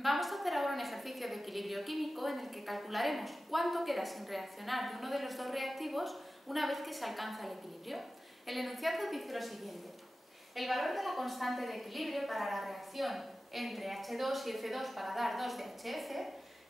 Vamos a hacer ahora un ejercicio de equilibrio químico en el que calcularemos cuánto queda sin reaccionar de uno de los dos reactivos una vez que se alcanza el equilibrio. El enunciado dice lo siguiente. El valor de la constante de equilibrio para la reacción entre H2 y F2 para dar 2 de HF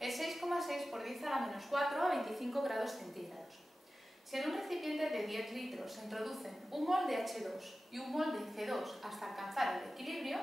es 6,6 por 10 a la menos 4 a 25 grados centígrados. Si en un recipiente de 10 litros se introducen un mol de H2 y un mol de C2 hasta alcanzar el equilibrio,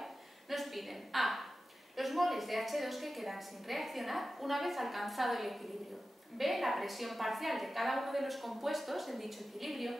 nos piden A los moles de H2 que quedan sin reaccionar una vez alcanzado el equilibrio. B, la presión parcial de cada uno de los compuestos en dicho equilibrio.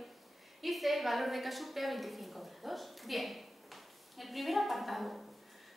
Y C, el valor de K sub P a 25 grados. Bien, el primer apartado.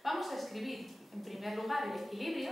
Vamos a escribir en primer lugar el equilibrio.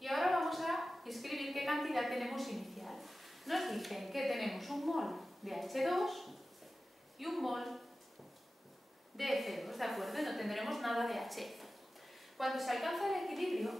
Y ahora vamos a escribir qué cantidad tenemos inicial. Nos dicen que tenemos un mol de H2 y un mol de F2, ¿de acuerdo? Y no tendremos nada de H. Cuando se alcanza el equilibrio,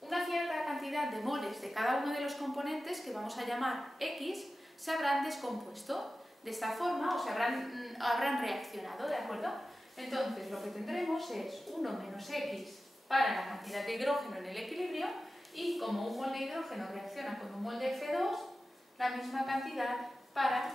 una cierta cantidad de moles de cada uno de los componentes, que vamos a llamar X, se habrán descompuesto de esta forma o se habrán, mm, habrán reaccionado, ¿de acuerdo? Entonces, lo que tendremos es 1 menos X para la cantidad de hidrógeno en el equilibrio y como un mol de hidrógeno reacciona con un mol de F2, la misma cantidad para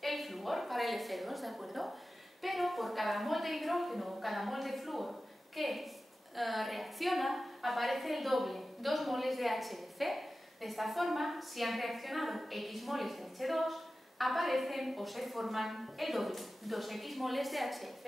el flúor, para el F2, ¿de acuerdo? Pero por cada mol de hidrógeno o cada mol de flúor que eh, reacciona, aparece el doble, 2 moles de HF. De esta forma, si han reaccionado X moles de H2, aparecen o se forman el doble, 2X moles de HF.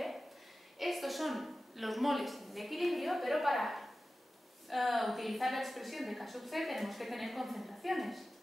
Estos son los moles de equilibrio, pero para eh, utilizar la expresión de K sub C tenemos que tener concentraciones.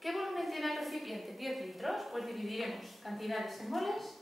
¿Qué volumen tiene el recipiente? 10 litros. Pues dividiremos cantidades en moles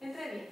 entre 10.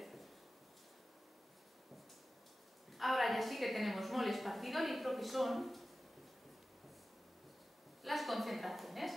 Ahora ya sí que tenemos moles partido litro, que son las concentraciones.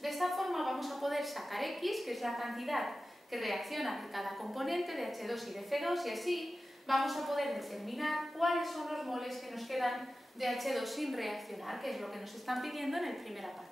De esta forma vamos a poder sacar X, que es la cantidad que reacciona de cada componente de H2 y de C2, y así vamos a poder determinar cuáles son los moles que nos quedan de H2 sin reaccionar, que es lo que nos están pidiendo en el primer apartado.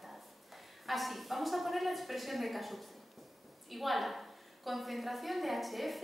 Así, vamos a poner la expresión de K sub C. Igual a concentración de HF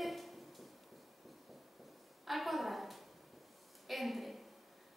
al cuadrado. Entre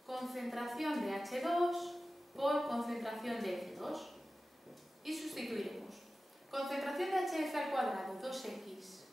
concentración de H2 por concentración de F2 y sustituiremos. Concentración de HF al cuadrado 2x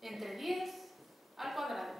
entre 10 al cuadrado.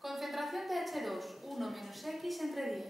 Concentración de H2 1 menos x entre 10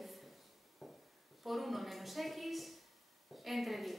por 1 menos x entre 10.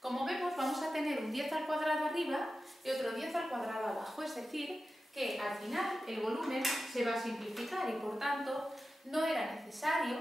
Como vemos, vamos a tener un 10 al cuadrado arriba y otro 10 al cuadrado abajo, es decir, que al final el volumen se va a simplificar y por tanto no era necesario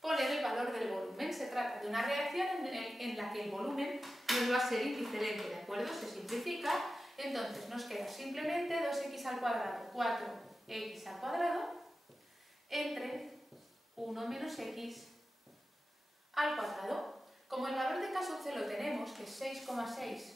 poner el valor del volumen. Se trata de una reacción en, la que el volumen nos va a ser indiferente, ¿de acuerdo? Se simplifica, entonces nos queda simplemente 2x al cuadrado, 4x al cuadrado, entre 1 menos x al cuadrado. Como el valor de sub C lo tenemos, que es 6,6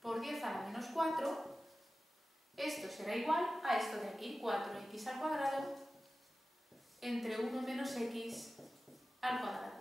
por 10 a la menos 4, esto será igual a esto de aquí, 4x al cuadrado entre 1 menos x al cuadrado.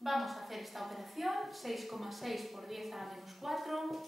Vamos a hacer esta operación, 6,6 por 10 a la menos 4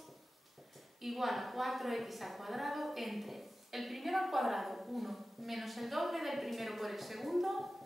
igual a 4x al cuadrado entre el primero al cuadrado, 1, menos el doble del primero por el segundo,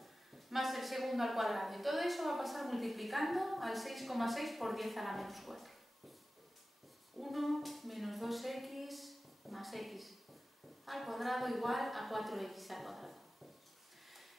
más el segundo al cuadrado. Y todo eso va a pasar multiplicando al 6,6 por 10 a la menos 4. 1 menos 2x más x al cuadrado igual a 4x al cuadrado.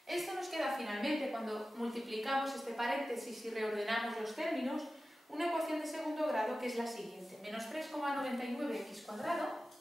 Esto nos queda finalmente, cuando multiplicamos este paréntesis y reordenamos los términos, una ecuación de segundo grado que es la siguiente. Menos 3,99x cuadrado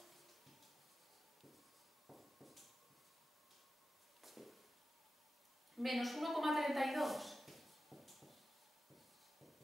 menos 1,32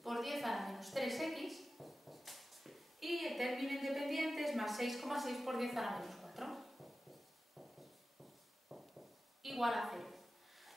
por 10 a la menos 3x y el término independiente es más 6,6 por 10 a la menos 4 igual a 0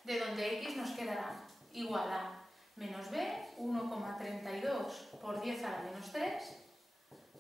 de donde x nos quedará igual a menos b 1,32 por 10 a la menos 3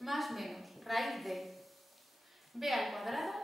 más menos raíz de b al cuadrado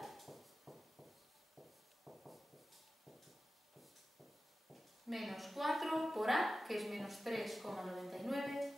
menos 4 por A, que es menos 3,99,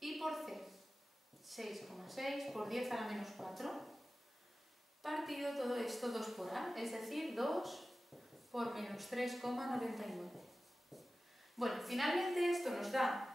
y por C, 6,6 por 10 a la menos 4, partido todo esto 2 por A, es decir, 2 por menos 3,99. Bueno, finalmente esto nos da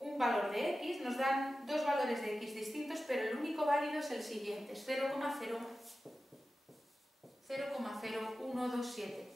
un valor de x, nos dan dos valores de x distintos, pero el único válido es el siguiente, es 0,0127.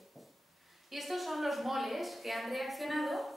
Y estos son los moles que han reaccionado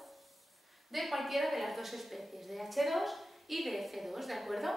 de cualquiera de las dos especies, de H2 y de F2, ¿de acuerdo?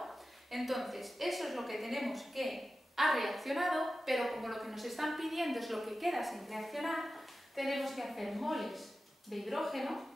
Entonces, eso es lo que tenemos que ha reaccionado, pero como lo que nos están pidiendo es lo que queda sin reaccionar, tenemos que hacer moles de hidrógeno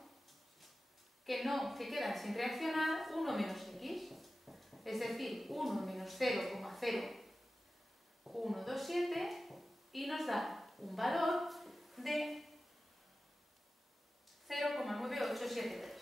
que, no, que quedan sin reaccionar 1 menos x, es decir, 1 menos 0,0127 y nos da un valor de 0,9873.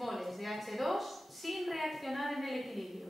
moles de H2 sin reaccionar en el equilibrio.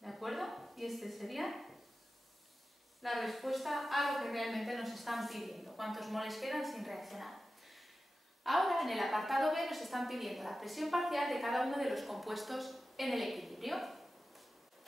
¿De acuerdo? Y este sería la respuesta a lo que realmente nos están pidiendo. ¿Cuántos moles quedan sin reaccionar? Ahora, en el apartado B, nos están pidiendo la presión parcial de cada uno de los compuestos en el equilibrio.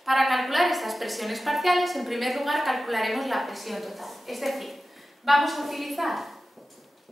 Para calcular estas presiones parciales, en primer lugar calcularemos la presión total. Es decir, vamos a utilizar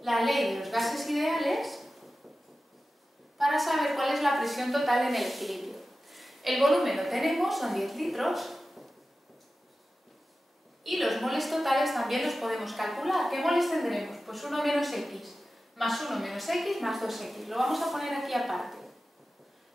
la ley de los gases ideales para saber cuál es la presión total en el equilibrio. El volumen lo tenemos, son 10 litros, y los moles totales también los podemos calcular. ¿Qué moles tendremos? Pues 1 menos x, más 1 menos x, más 2x. Lo vamos a poner aquí aparte.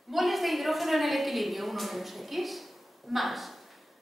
Moles de hidrógeno en el equilibrio, 1 menos x, más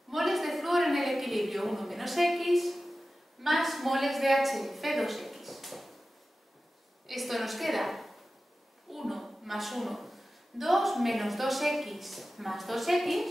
moles de flúor en el equilibrio, 1 menos x, más moles de HF, 2x. Esto nos queda 1 más 1, 2 menos 2x más 2x,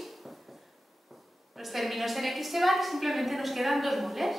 los términos en x se van y simplemente nos quedan 2 moles.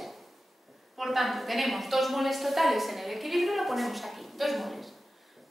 Por tanto, tenemos 2 moles totales en el equilibrio, lo ponemos aquí, 2 moles,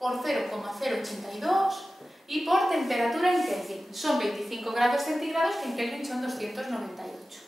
por 0,082 y por temperatura en Kelvin. Son 25 grados centígrados, que en Kelvin son 298.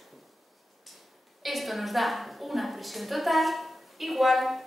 Esto nos da una presión total igual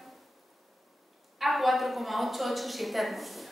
a 4,887 atmósferas.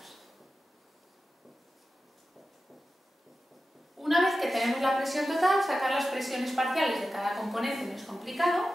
Una vez que tenemos la presión total, sacar las presiones parciales de cada componente no es complicado,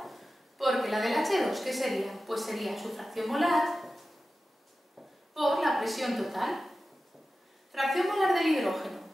porque la del H2, ¿qué sería? Pues sería su fracción molar por la presión total. Fracción molar del hidrógeno.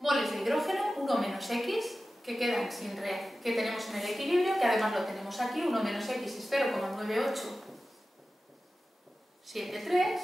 Moles de hidrógeno, 1 menos X, que quedan sin que tenemos en el equilibrio, que además lo tenemos aquí, 1 menos X es 0,9873,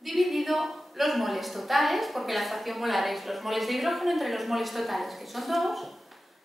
dividido los moles totales, porque la fracción molar es los moles de hidrógeno entre los moles totales, que son 2,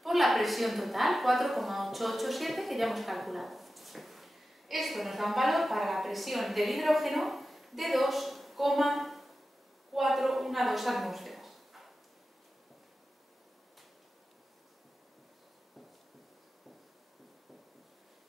por la presión total, 4,887, que ya hemos calculado. Esto nos da un valor para la presión del hidrógeno de 2,412 atmósferas.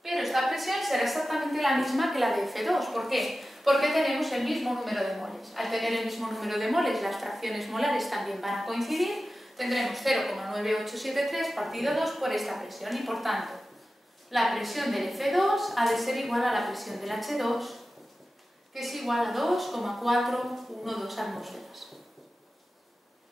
Pero esta presión será exactamente la misma que la de F2. ¿Por qué? porque tenemos el mismo número de moles. Al tener el mismo número de moles, las fracciones molares también van a coincidir, tendremos 0,9873 partido 2 por esta presión y por tanto la presión del F2 ha de ser igual a la presión del H2 que es igual a 2,412 atmósferas.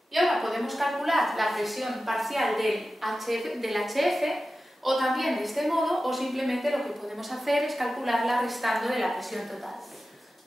Y ahora podemos calcular la presión parcial del HF, del HF o también de este modo o simplemente lo que podemos hacer es calcularla restando de la presión total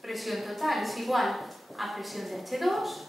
presión total es igual a presión de H2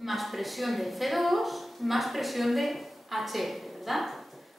más presión de C2 más presión de HF, ¿verdad?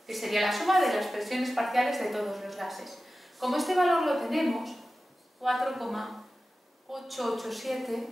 Que sería la suma de las presiones parciales de todos los gases. Como este valor lo tenemos, 4,887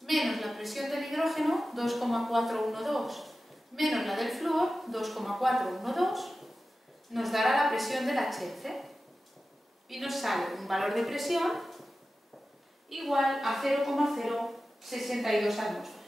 menos la presión del hidrógeno, 2,412, menos la del flúor, 2,412, nos dará la presión del HF. Y nos sale un valor de presión igual a 0,062 atmósferas.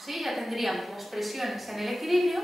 Así ya tendríamos las presiones en el equilibrio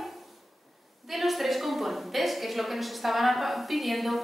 de los tres componentes, que es lo que nos estaban pidiendo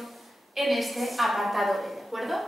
en este apartado B, ¿de acuerdo?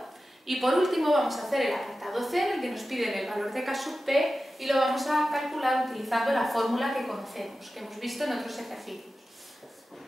Y por último vamos a hacer el apartado C en el que nos piden el valor de K sub P y lo vamos a calcular utilizando la fórmula que conocemos, que hemos visto en otros ejercicios.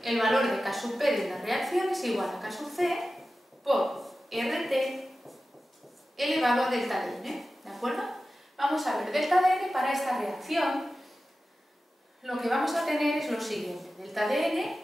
El valor de K sub P de una reacción es igual a K sub C por RT elevado a delta de N, ¿de acuerdo? Vamos a ver delta de N para esta reacción. Lo que vamos a tener es lo siguiente, delta de N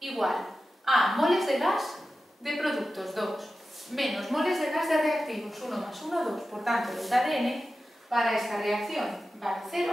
igual a moles de gas de productos 2 menos moles de gas de reactivos 1 más 1, 2. Por tanto, delta de N para esta reacción vale 0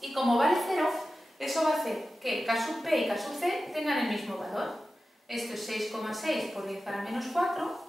y como vale 0, eso va a hacer que K sub P y K sub C tengan el mismo valor. Esto es 6,6 por 10 a la menos 4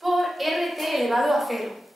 por RT elevado a 0.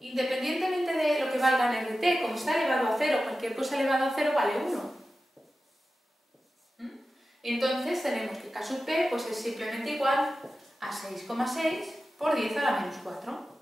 Independientemente de lo que valga en RT, como está elevado a 0, cualquier cosa elevado a 0 vale 1. Entonces tenemos que K sub P pues, es simplemente igual a 6,6 por 10 a la menos 4.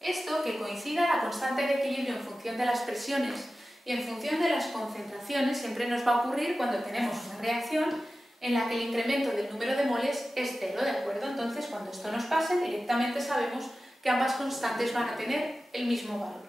Esto, que coincida la constante de equilibrio en función de las presiones y en función de las concentraciones, siempre nos va a ocurrir cuando tenemos una reacción en la que el incremento del número de moles es cero, ¿de acuerdo? Entonces, cuando esto nos pase, directamente sabemos que ambas constantes van a tener el mismo valor.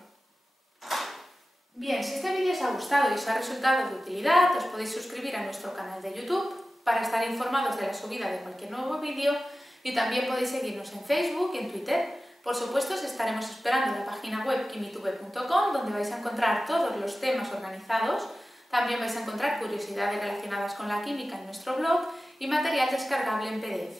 Bien, si este vídeo os ha gustado y os ha resultado de utilidad, os podéis suscribir a nuestro canal de YouTube para estar informados de la subida de cualquier nuevo vídeo y también podéis seguirnos en Facebook y en Twitter. Por supuesto, os estaremos esperando en la página web kimitube.com donde vais a encontrar todos los temas organizados. También vais a encontrar curiosidades relacionadas con la química en nuestro blog y material descargable en PDF.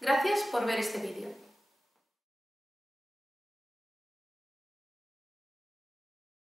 Gracias por ver este vídeo.